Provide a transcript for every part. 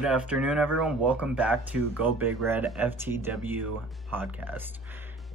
Good afternoon, everyone. Welcome back to Go Big Red FTW podcast.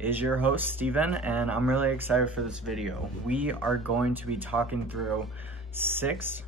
Is your host Steven, and I'm really excited for this video. We are going to be talking through six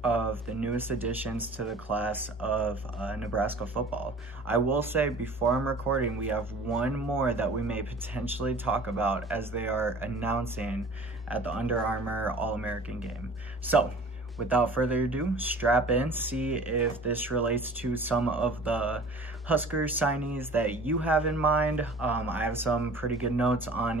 of the newest additions to the class of uh, Nebraska football. I will say before I'm recording, we have one more that we may potentially talk about as they are announcing at the Under Armour All-American game. So without further ado, strap in, see if this relates to some of the Husker signees that you have in mind. Um, I have some pretty good notes on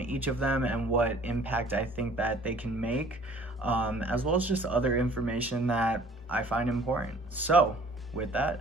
each of them and what impact I think that they can make um, as well as just other information that I find important. So with that,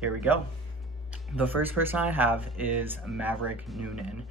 here we go. The first person I have is Maverick Noonan.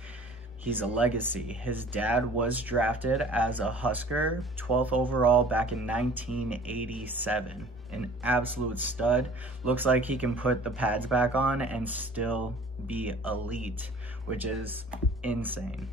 He's a legacy. His dad was drafted as a Husker, 12th overall back in 1987. An absolute stud. Looks like he can put the pads back on and still be elite, which is insane.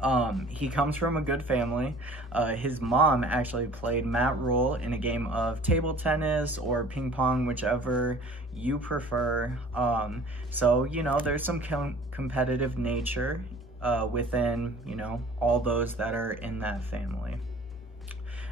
Um, he comes from a good family. Uh, his mom actually played Matt Rhule in a game of table tennis or ping pong, whichever you prefer. Um, so, you know, there's some com competitive nature uh, within, you know, all those that are in that family.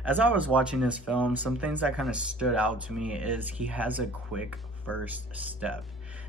As I was watching this film, some things that kind of stood out to me is he has a quick first step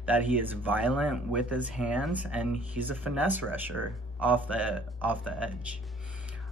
that he is violent with his hands and he's a finesse rusher off the off the edge.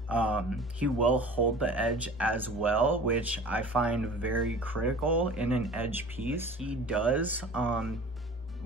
Um, he will hold the edge as well, which I find very critical in an edge piece. He does, um,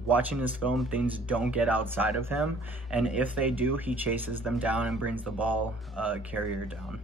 watching this film, things don't get outside of him. And if they do, he chases them down and brings the ball uh, carrier down.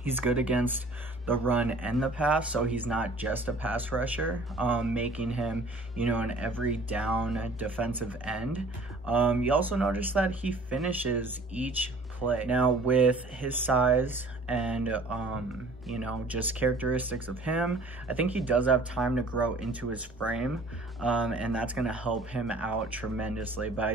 He's good against the run and the pass, so he's not just a pass rusher, um, making him, you know, an every down defensive end. Um, you also notice that he finishes each play. Now, with his size and, um, you know, just characteristics of him, I think he does have time to grow into his frame, um, and that's going to help him out tremendously. But I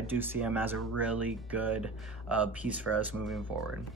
do see him as a really good uh, piece for us moving forward.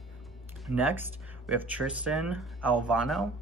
Next, we have Tristan Alvano,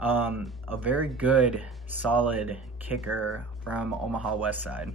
um, a very good, solid kicker from Omaha West Side.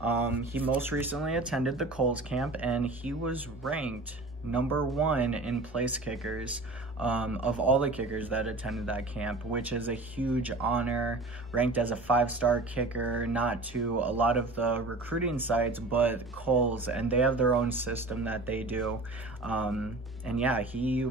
Um, he most recently attended the Kohl's camp and he was ranked number one in place kickers um, of all the kickers that attended that camp, which is a huge honor, ranked as a five-star kicker, not to a lot of the recruiting sites, but Kohl's, and they have their own system that they do. Um, and yeah, he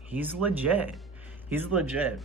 he's legit. He's legit.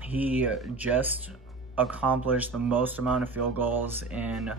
He just accomplished the most amount of field goals in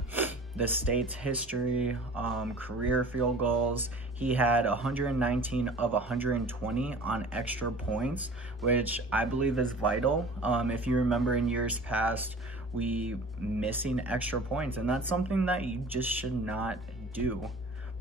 the state's history, um, career field goals. He had 119 of 120 on extra points, which I believe is vital. Um, if you remember in years past, we missing extra points, and that's something that you just should not do.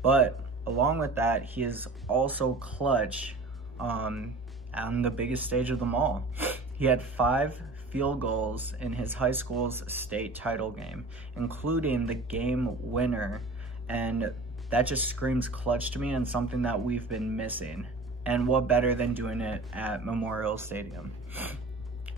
But along with that, he is also clutch um, on the biggest stage of them all. He had five field goals in his high school's state title game, including the game winner. And that just screams clutch to me and something that we've been missing. And what better than doing it at Memorial Stadium?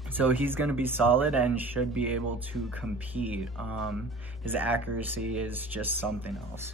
So he's going to be solid and should be able to compete. Um, his accuracy is just something else.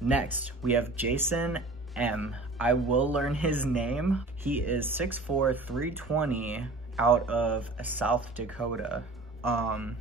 Next, we have Jason M. I will learn his name. He is 6'4", 320 out of South Dakota. Um,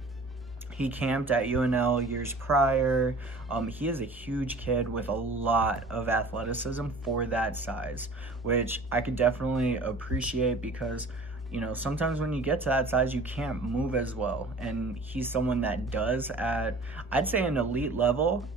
he camped at UNL years prior. Um, he is a huge kid with a lot of athleticism for that size, which I could definitely appreciate because, you know, sometimes when you get to that size, you can't move as well. And he's someone that does at, I'd say, an elite level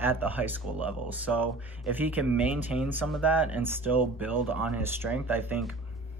at the high school level. So if he can maintain some of that and still build on his strength, I think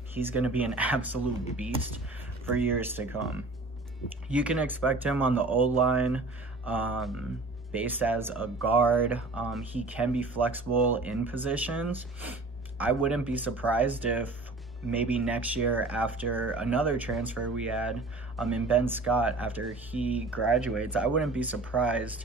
he's going to be an absolute beast for years to come. You can expect him on the old line, um, based as a guard. Um, he can be flexible in positions. I wouldn't be surprised if maybe next year after another transfer we had um, in Ben Scott after he graduates, I wouldn't be surprised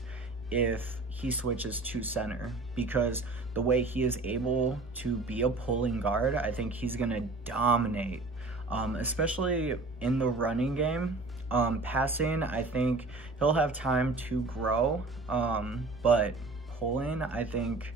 if he switches to center because the way he is able to be a pulling guard, I think he's going to dominate, um, especially in the running game. Um, passing, I think he'll have time to grow, um, but pulling, I think,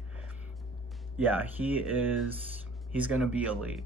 yeah, he is, he's going to be elite.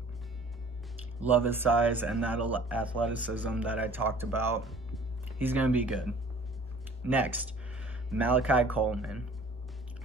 Love his size and that athleticism that I talked about. He's going to be good. Next, Malachi Coleman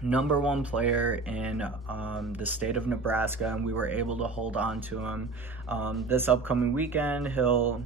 number one player in um, the state of Nebraska, and we were able to hold on to him. Um, this upcoming weekend, he'll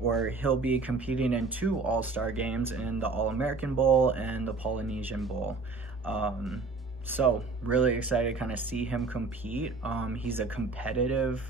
or he'll be competing in two All Star games in the All American Bowl and the Polynesian Bowl. Um, so really excited to kind of see him compete. Um, he's a competitive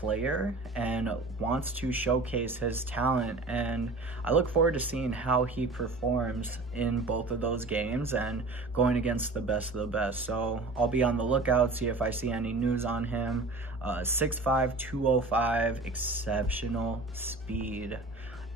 player and wants to showcase his talent and I look forward to seeing how he performs in both of those games and going against the best of the best. So I'll be on the lookout, see if I see any news on him. Uh, 6'5", 205, exceptional speed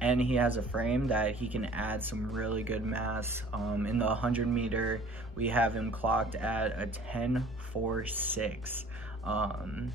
and he has a frame that he can add some really good mass. Um, in the 100 meter, we have him clocked at a 10.46. Um,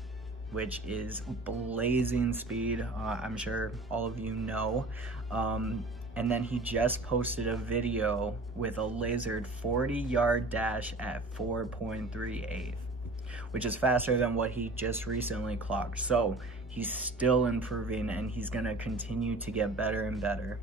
which is blazing speed. Uh, I'm sure all of you know. Um, and then he just posted a video with a lasered 40 yard dash at 4.38, which is faster than what he just recently clocked. So he's still improving and he's gonna continue to get better and better.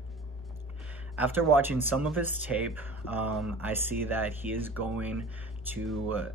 After watching some of his tape, um, I see that he is going to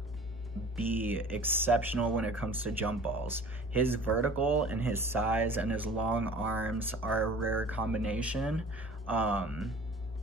be exceptional when it comes to jump balls. His vertical and his size and his long arms are a rare combination. Um,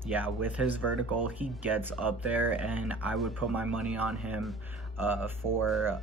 yeah, with his vertical, he gets up there and I would put my money on him uh, for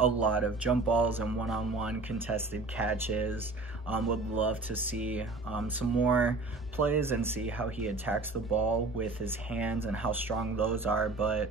a lot of jump balls and one-on-one -on -one contested catches. Um, would love to see um, some more plays and see how he attacks the ball with his hands and how strong those are, but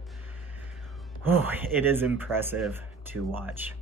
whew, it is impressive to watch.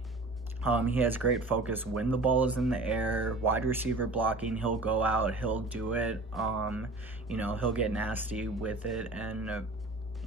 Um, he has great focus when the ball is in the air, wide receiver blocking, he'll go out, he'll do it. Um, you know, he'll get nasty with it. And uh,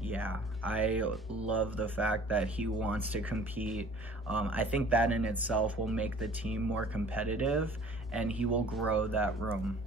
yeah, I love the fact that he wants to compete. Um, I think that in itself will make the team more competitive and he will grow that room.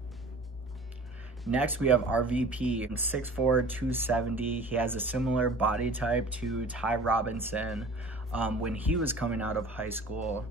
Next, we have RVP, 6'4", 270. He has a similar body type to Ty Robinson um, when he was coming out of high school.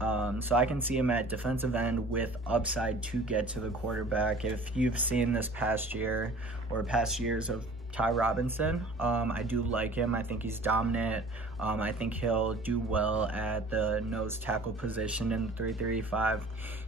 Um, so I can see him at defensive end with upside to get to the quarterback. If you've seen this past year or past years of Ty Robinson, um, I do like him. I think he's dominant. Um, I think he'll do well at the nose tackle position in the 335.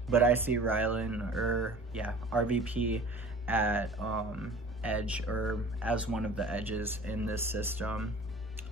But I see Rylan or yeah RVP at um, edge or as one of the edges in this system.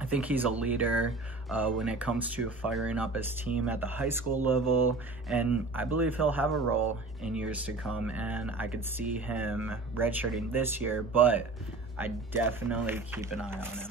I think he's a leader uh, when it comes to firing up his team at the high school level, and I believe he'll have a role in years to come, and I could see him redshirting this year, but I definitely keep an eye on him.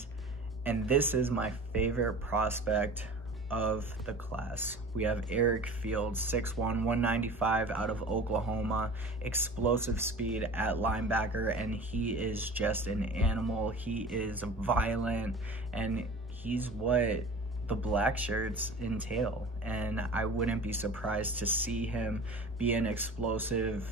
And this is my favorite prospect of the class. We have Eric Fields, 6'1", 195 out of Oklahoma, explosive speed at linebacker, and he is just an animal. He is violent, and he's what the black shirts entail. And I wouldn't be surprised to see him be an explosive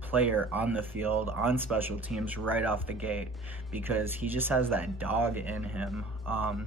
player on the field, on special teams right off the gate, because he just has that dog in him. Um,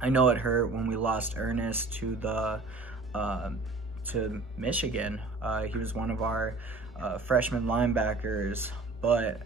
I know it hurt when we lost Ernest to the uh, to Michigan. Uh, he was one of our uh, freshman linebackers, but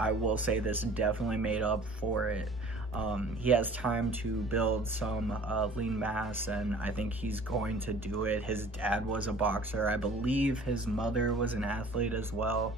I will say this definitely made up for it. Um, he has time to build some uh, lean mass, and I think he's going to do it. His dad was a boxer. I believe his mother was an athlete as well.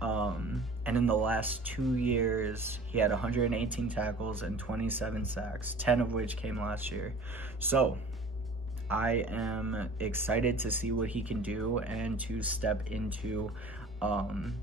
Um, and in the last two years, he had 118 tackles and 27 sacks, 10 of which came last year. So I am excited to see what he can do and to step into um,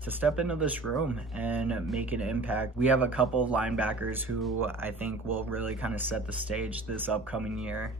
to step into this room and make an impact. We have a couple linebackers who I think will really kind of set the stage this upcoming year.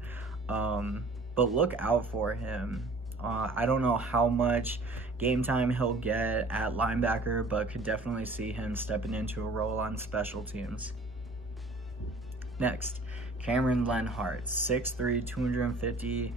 Um, but look out for him. Uh, I don't know how much game time he'll get at linebacker, but could definitely see him stepping into a role on special teams. Next, Cameron Lenhardt, 6'3", 250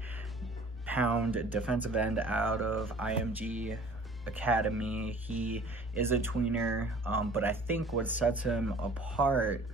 pound defensive end out of IMG academy. He is a tweener, um, but I think what sets him apart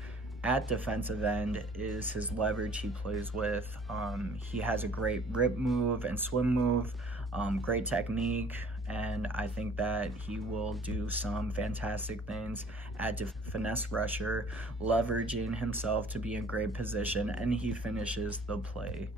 at defensive end is his leverage he plays with. Um, he has a great rip move and swim move, um, great technique, and I think that he will do some fantastic things at finesse rusher, leveraging himself to be in great position, and he finishes the play.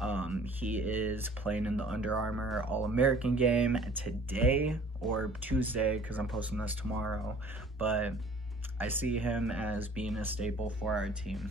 Um, he is playing in the Under Armour All American game today or Tuesday because I'm posting this tomorrow, but I see him as being a staple for our team.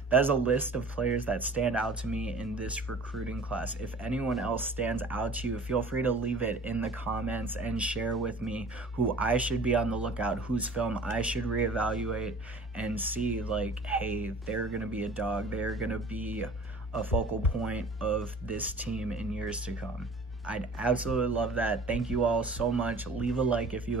That is a list of players that stand out to me in this recruiting class. If anyone else stands out to you, feel free to leave it in the comments and share with me who I should be on the lookout, whose film I should reevaluate and see like, hey, they're going to be a dog. They're going to be a focal point of this team in years to come. I'd absolutely love that. Thank you all so much. Leave a like if you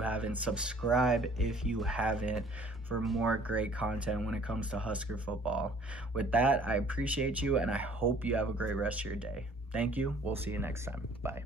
haven't, subscribe if you haven't for more great content when it comes to Husker football. With that, I appreciate you and I hope you have a great rest of your day. Thank you. We'll see you next time. Bye.